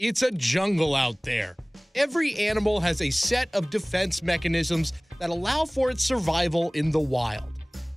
It's a jungle out there. Every animal has a set of defense mechanisms that allow for its survival in the wild.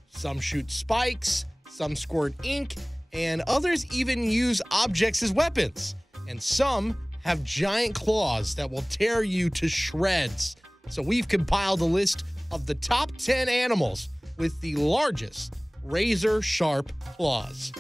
Some shoot spikes, some squirt ink, and others even use objects as weapons. And some have giant claws that will tear you to shreds. So we've compiled a list of the top 10 animals with the largest razor sharp claws.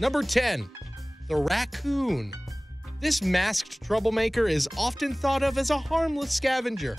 Number 10, the raccoon. This masked troublemaker is often thought of as a harmless scavenger,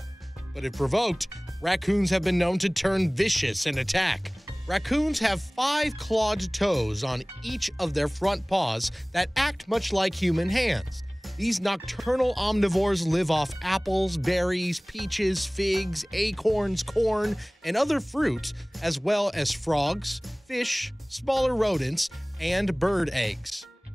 but if provoked, raccoons have been known to turn vicious and attack. Raccoons have five clawed toes on each of their front paws that act much like human hands. These nocturnal omnivores live off apples, berries, peaches, figs, acorns, corn, and other fruit, as well as frogs, fish, smaller rodents, and bird eggs.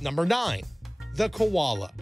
Number 9 the koala.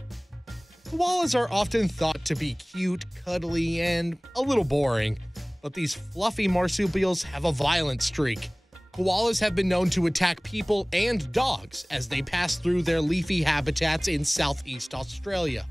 Koalas are often thought to be cute, cuddly, and a little boring, but these fluffy marsupials have a violent streak. Koalas have been known to attack people and dogs as they pass through their leafy habitats in southeast Australia.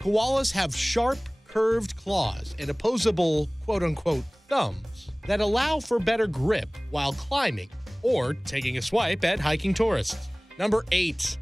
Koalas have sharp, curved claws and opposable quote unquote thumbs that allow for better grip while climbing or taking a swipe at hiking tourists. Number 8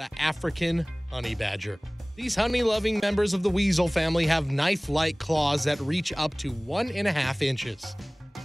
the African honey badger. These honey loving members of the weasel family have knife like claws that reach up to one and a half inches.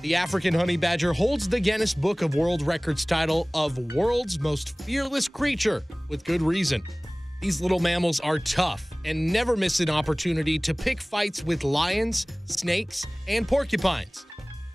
The African honey badger holds the Guinness Book of World Records title of world's most fearless creature with good reason. These little mammals are tough and never miss an opportunity to pick fights with lions, snakes, and porcupines.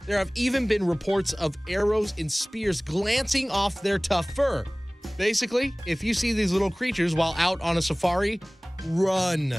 There have even been reports of arrows and spears glancing off their tough fur. Basically, if you see these little creatures while out on a safari, run.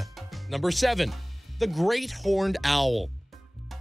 Number seven, the great horned owl.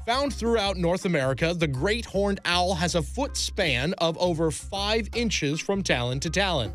Found throughout North America, the great horned owl has a foot span of over five inches from talon to talon.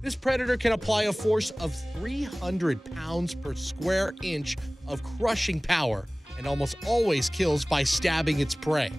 This predator can apply a force of 300 pounds per square inch of crushing power and almost always kills by stabbing its prey.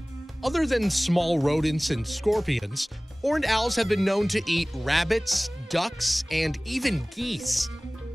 Other than small rodents and scorpions, Horned owls have been known to eat rabbits, ducks, and even geese.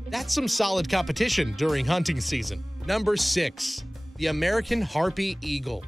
That's some solid competition during hunting season. Number six, the American Harpy Eagle.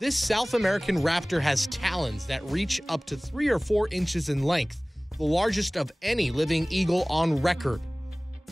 This South American raptor has talons that reach up to three or four inches in length, the largest of any living eagle on record.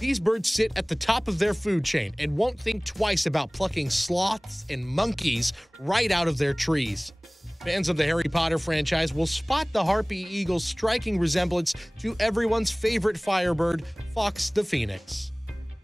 These birds sit at the top of their food chain and won't think twice about plucking sloths and monkeys right out of their trees. Fans of the Harry Potter franchise will spot the Harpy Eagle's striking resemblance to everyone's favorite firebird, Fawkes the Phoenix.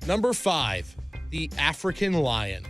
Number 5. The African Lion.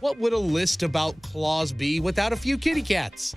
What would a list about claws be without a few kitty cats?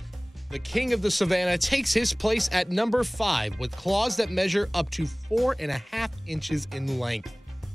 The king of the savannah takes his place at number 5 with claws that measure up to four and a half inches in length.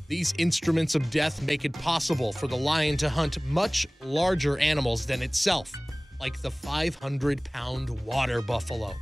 These instruments of death make it possible for the lion to hunt much larger animals than itself like the 500 pound water buffalo.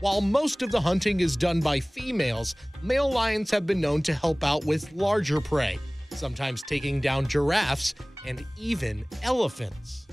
While most of the hunting is done by females, male lions have been known to help out with larger prey, sometimes taking down giraffes and even elephants.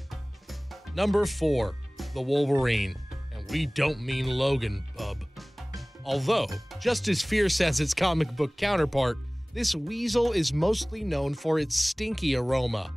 Number 4. The Wolverine. And we don't mean Logan, bub. Although, just as fierce as its comic book counterpart, this weasel is mostly known for its stinky aroma.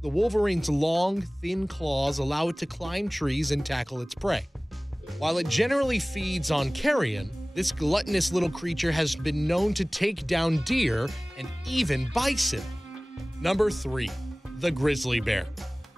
The wolverine's long, thin claws allow it to climb trees and tackle its prey. While it generally feeds on carrion, this gluttonous little creature has been known to take down deer and even bison. Number 3. The Grizzly Bear.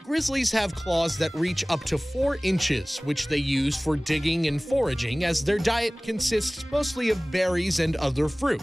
Grizzlies have claws that reach up to 4 inches, which they use for digging and foraging, as their diet consists mostly of berries and other fruit.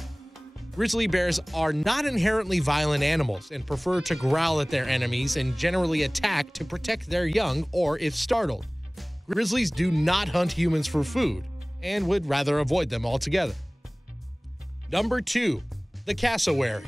Grizzly bears are not inherently violent animals and prefer to growl at their enemies and generally attack to protect their young or if startled. Grizzlies do not hunt humans for food and would rather avoid them altogether. Number 2. The cassowary.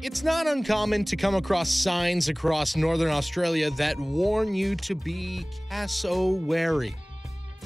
It's not uncommon to come across signs across northern Australia that warn you to be cassowary.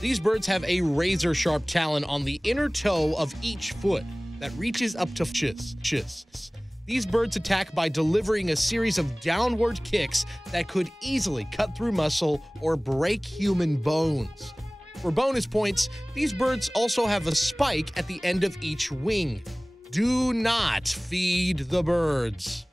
These birds have a razor sharp talon on the inner toe of each foot that reaches up to chis, chiss. These birds attack by delivering a series of downward kicks that could easily cut through muscle or break human bones. For bonus points, these birds also have a spike at the end of each wing. do not feed the birds.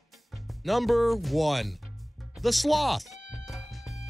Number one, the sloth.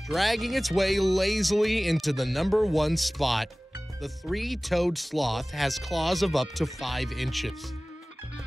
Dragging its way lazily into the number one spot, the three toed sloth has claws of up to five inches.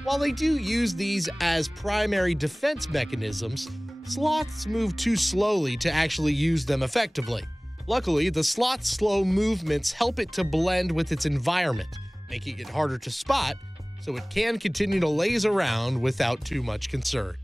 While they do use these as primary defense mechanisms, sloths move too slowly to actually use them effectively. Luckily, the sloth's slow movements help it to blend with its environment, making it harder to spot, so it can continue to laze around without too much concern.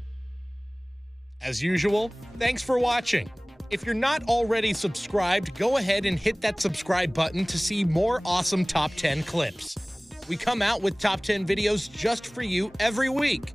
As usual, thanks for watching. If you're not already subscribed, go ahead and hit that subscribe button to see more awesome top 10 clips. We come out with top 10 videos just for you every week.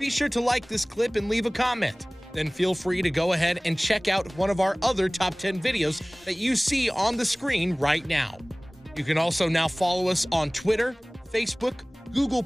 Be sure to like this clip and leave a comment. Then feel free to go ahead and check out one of our other top 10 videos that you see on the screen right now. You can also now follow us on Twitter, Facebook, Google,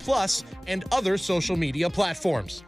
and other social media platforms.